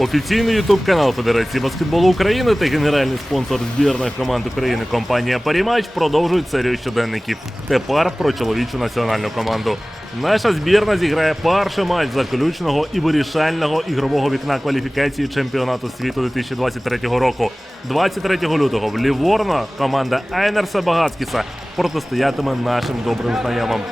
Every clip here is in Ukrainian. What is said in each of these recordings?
Офіційний ютуб канал Федерації баскетболу України та генеральний спонсор збірних команд України компанія Парімач продовжують серію щоденників. Тепер про чоловічу національну команду. Наша збірна зіграє перший матч заключного і вирішального ігрового вікна кваліфікації чемпіонату світу 2023 року. 23 лютого в Ліворно команда Айнерса Багацкіса протистоятиме нашим добрим знайомим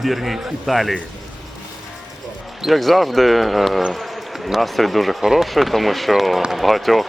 збірній Італії. Як завжди, е, настрій дуже хороший, тому що багатьох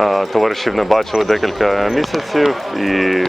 е, товаришів не бачили декілька місяців, і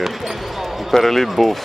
переліт був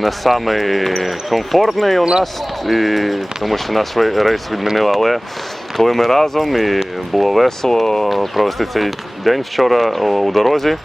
не самий комфортний у нас, і, тому що наш рейс відмінили. Але коли ми разом і було весело провести цей день вчора у дорозі, е,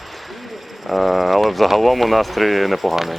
але взагалом настрій непоганий.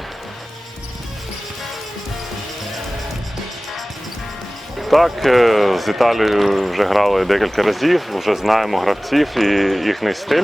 Так, е, з Італією вже грали декілька разів, вже знаємо гравців і їхній стиль.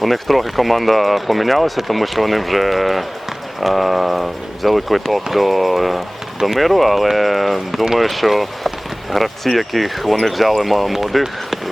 У них трохи команда помінялася, тому що вони вже е, взяли квиток до, до миру, але думаю, що гравці, яких вони взяли мо- молодих,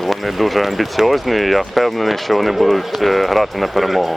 вони дуже амбіціозні. Я впевнений, що вони будуть е, грати на перемогу.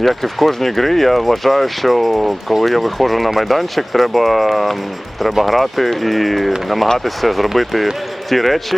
Як і в кожній грі, я вважаю, що коли я виходжу на майданчик, треба, треба грати і намагатися зробити ті речі,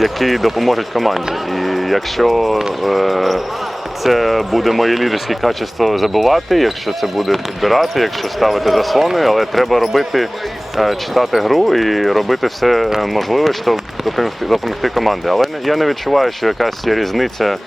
які допоможуть команді. І якщо е, це буде моє лідерське качество забувати, якщо це буде підбирати, якщо ставити заслони, але треба робити, е, читати гру і робити все е, можливе, щоб допомогти, допомогти команді. Але я не відчуваю, що якась є різниця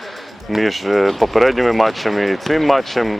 між е, попередніми матчами і цим матчем,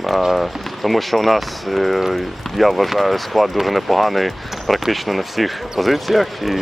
тому що у нас, е, я вважаю, склад дуже непоганий практично на всіх позиціях, і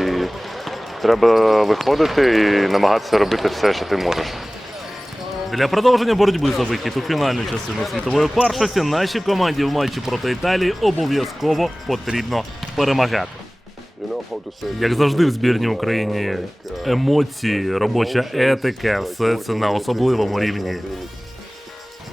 треба виходити і намагатися робити все, що ти можеш. Для продовження боротьби за вихід у фінальну частину світової першості нашій команді в матчі проти Італії обов'язково потрібно перемагати. Як завжди в збірній Україні емоції, робоча етика, все це на особливому рівні.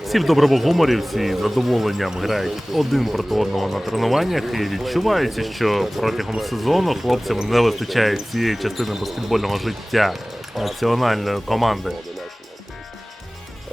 Всі в доброму гуморі, всі з задоволенням грають один проти одного на тренуваннях і відчувається, що протягом сезону хлопцям не вистачає цієї частини баскетбольного життя національної команди.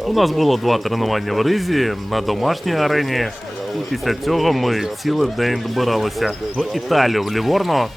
У нас було два тренування в Ризі на домашній арені, і після цього ми цілий день добиралися в Італію в Ліворно.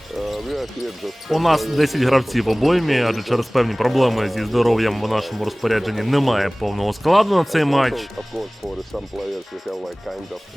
У нас 10 гравців в обоймі, адже через певні проблеми зі здоров'ям в нашому розпорядженні немає повного складу на цей матч.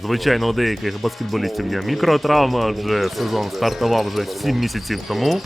Звичайно, у деяких баскетболістів є мікротравми, адже сезон стартував вже 7 місяців тому.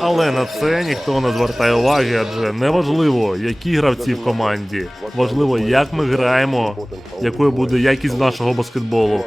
Але на це ніхто не звертає уваги, адже не важливо, які гравці в команді. Важливо, як ми граємо, якою буде якість нашого баскетболу.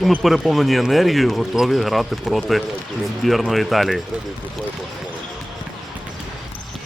І ми переповнені енергією, готові грати проти збірної Італії.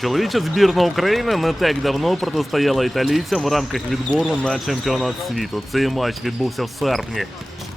Чоловіча збірна України не так давно протистояла італійцям в рамках відбору на чемпіонат світу. Цей матч відбувся в серпні.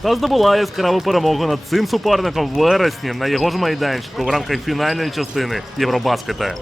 Та здобула яскраву перемогу над цим суперником в вересні на його ж майданчику в рамках фінальної частини Євробаскета.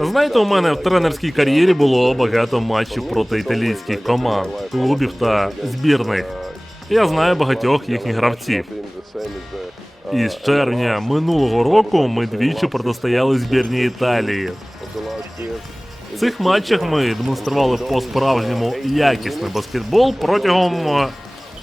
Знаєте, у мене в тренерській кар'єрі було багато матчів проти італійських команд, клубів та збірних. Я знаю багатьох їхніх гравців. І з червня минулого року ми двічі протистояли збірній Італії. В цих матчах ми демонстрували по-справжньому якісний баскетбол протягом е,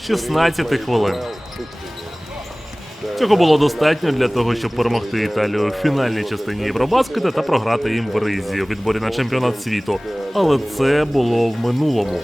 16 хвилин. Цього було достатньо для того, щоб перемогти Італію в фінальній частині Євробаскета та програти їм в ризі у відборі на чемпіонат світу. Але це було в минулому.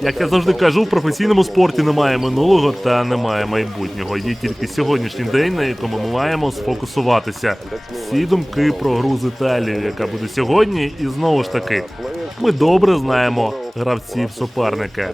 Як я завжди кажу, в професійному спорті немає минулого та немає майбутнього. Є тільки сьогоднішній день, на якому ми маємо сфокусуватися. Всі думки про гру з Італією, яка буде сьогодні, і знову ж таки, ми добре знаємо гравців суперника.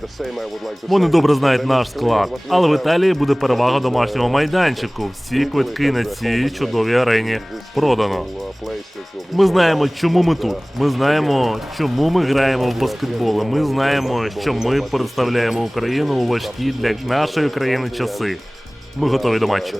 Вони добре знають наш склад, але в Італії буде перевага домашнього майданчику. Всі квитки на цій чудовій арені продано. Ми знаємо, чому ми тут. Ми знаємо, чому ми граємо в баскетбол. Ми знаємо, що ми представляємо Україну у важкі для нашої країни часи. Ми готові до матчу.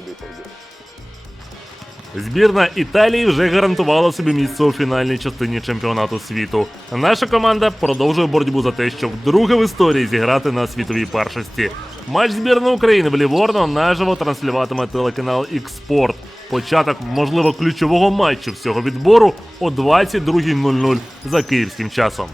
Збірна Італії вже гарантувала собі місце у фінальній частині чемпіонату світу. Наша команда продовжує боротьбу за те, щоб вдруге в історії зіграти на світовій першості. Матч збірної України в Ліворно наживо транслюватиме телеканал X-Sport. Початок, можливо, ключового матчу всього відбору о 22.00 за київським часом.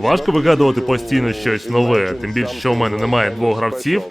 Важко вигадувати постійно щось нове, тим більше, що у мене немає двох гравців.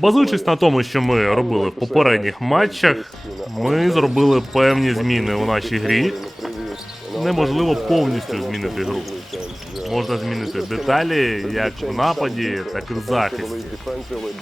Базуючись на тому, що ми робили в попередніх матчах, ми зробили певні зміни у нашій грі. Неможливо повністю змінити гру. Можна змінити деталі як в нападі, так і в захисті.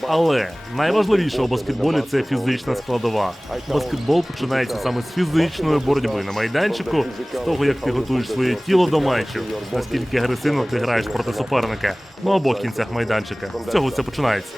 Але найважливіше у баскетболі це фізична складова. Баскетбол починається саме з фізичної боротьби на майданчику, з того як ти готуєш своє тіло до матчу, наскільки агресивно ти граєш проти суперника на обох кінцях майданчика. З цього все починається.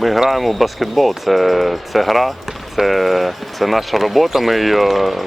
Ми граємо в баскетбол, це, це гра, це, це наша робота. Ми її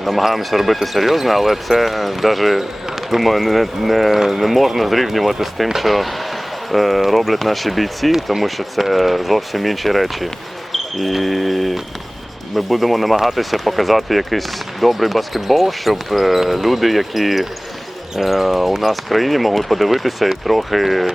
намагаємося робити серйозно, але це навіть, думаю, не, не, не можна зрівнювати з тим, що е, роблять наші бійці, тому що це зовсім інші речі. І ми будемо намагатися показати якийсь добрий баскетбол, щоб е, люди, які е, у нас в країні могли подивитися і трохи е,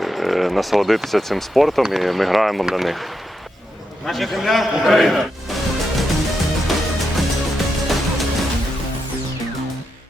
насолодитися цим спортом, і ми граємо для них. Наша земля Україна.